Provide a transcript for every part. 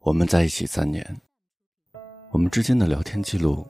我们在一起三年，我们之间的聊天记录，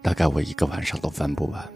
大概我一个晚上都翻不完。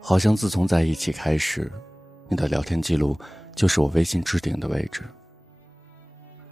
好像自从在一起开始，你的聊天记录就是我微信置顶的位置。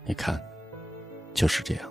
你看，就是这样。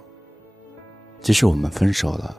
即使我们分手了，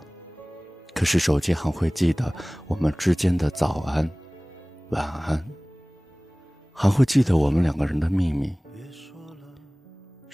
可是手机还会记得我们之间的早安、晚安，还会记得我们两个人的秘密。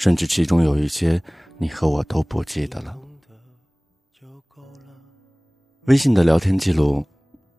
甚至其中有一些，你和我都不记得了。微信的聊天记录，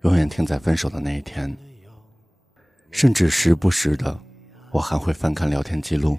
永远停在分手的那一天。甚至时不时的，我还会翻看聊天记录，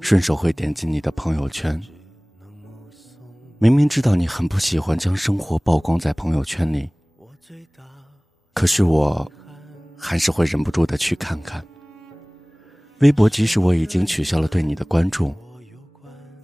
顺手会点击你的朋友圈。明明知道你很不喜欢将生活曝光在朋友圈里，可是我，还是会忍不住的去看看。微博，即使我已经取消了对你的关注，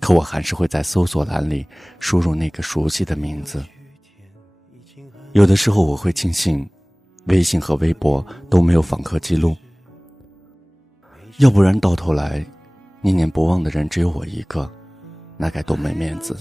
可我还是会在搜索栏里输入那个熟悉的名字。有的时候我会庆幸，微信和微博都没有访客记录，要不然到头来，念念不忘的人只有我一个，那该多没面子。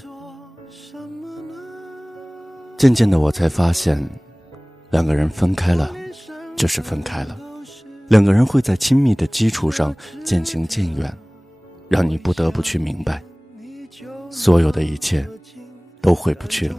渐渐的，我才发现，两个人分开了，就是分开了。两个人会在亲密的基础上渐行渐远，让你不得不去明白，所有的一切都回不去了。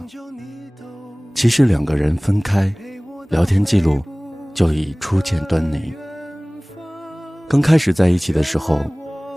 其实两个人分开，聊天记录就已初见端倪。刚开始在一起的时候，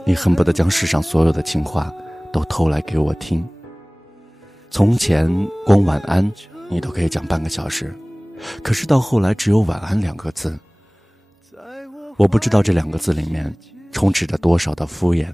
你恨不得将世上所有的情话都偷来给我听。从前光晚安你都可以讲半个小时，可是到后来只有晚安两个字。我不知道这两个字里面充斥着多少的敷衍，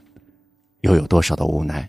又有多少的无奈。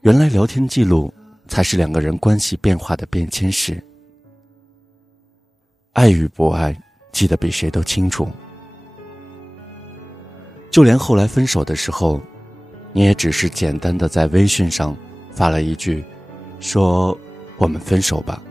原来聊天记录才是两个人关系变化的变迁史。爱与不爱，记得比谁都清楚。就连后来分手的时候，你也只是简单的在微信上发了一句，说我们分手吧。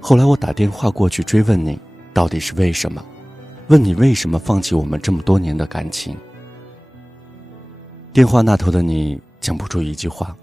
后来我打电话过去追问你，到底是为什么？问你为什么放弃我们这么多年的感情？电话那头的你讲不出一句话，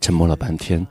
沉默了半天，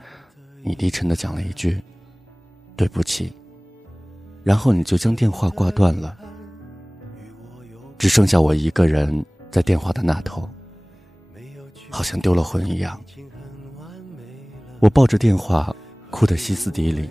你低沉的讲了一句：“对不起。”然后你就将电话挂断了，只剩下我一个人在电话的那头，好像丢了魂一样。我抱着电话，哭得歇斯底里，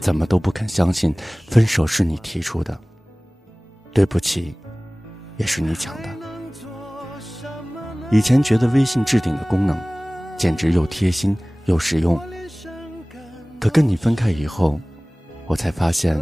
怎么都不肯相信分手是你提出的。对不起，也是你讲的。以前觉得微信置顶的功能，简直又贴心又实用。可跟你分开以后，我才发现，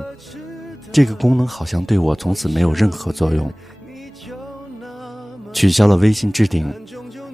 这个功能好像对我从此没有任何作用。取消了微信置顶，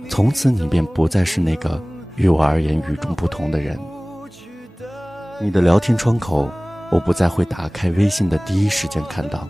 从此你便不再是那个与我而言与众不同的人。你的聊天窗口，我不再会打开微信的第一时间看到。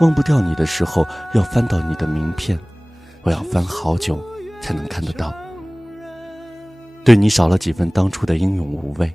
忘不掉你的时候，要翻到你的名片，我要翻好久才能看得到。对你少了几分当初的英勇无畏，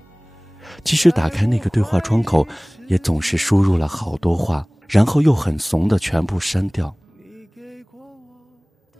即使打开那个对话窗口，也总是输入了好多话，然后又很怂的全部删掉。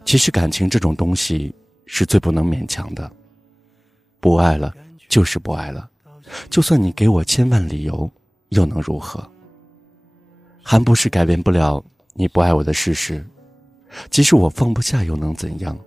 其实感情这种东西是最不能勉强的，不爱了就是不爱了，就算你给我千万理由，又能如何？还不是改变不了你不爱我的事实，即使我放不下，又能怎样？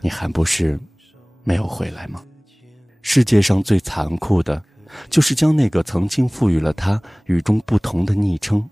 你还不是没有回来吗？世界上最残酷的，就是将那个曾经赋予了他与众不同的昵称，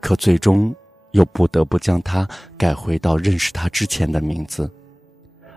可最终又不得不将他改回到认识他之前的名字，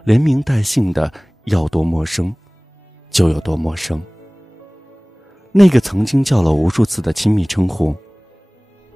连名带姓的，要多陌生，就有多陌生。那个曾经叫了无数次的亲密称呼。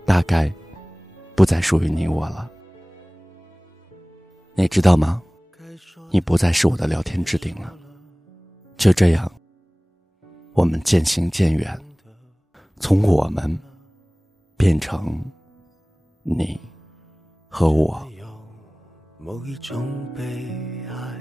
大概不再属于你我了，你知道吗？你不再是我的聊天置顶了。就这样，我们渐行渐远，从我们变成你和我。某一种悲哀，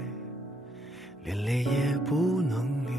连泪也不能流，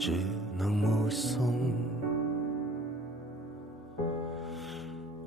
只能目送。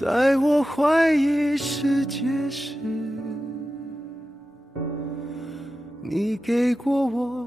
在我怀疑世界时，你给过我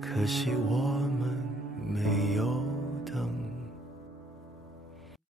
可惜我们没有等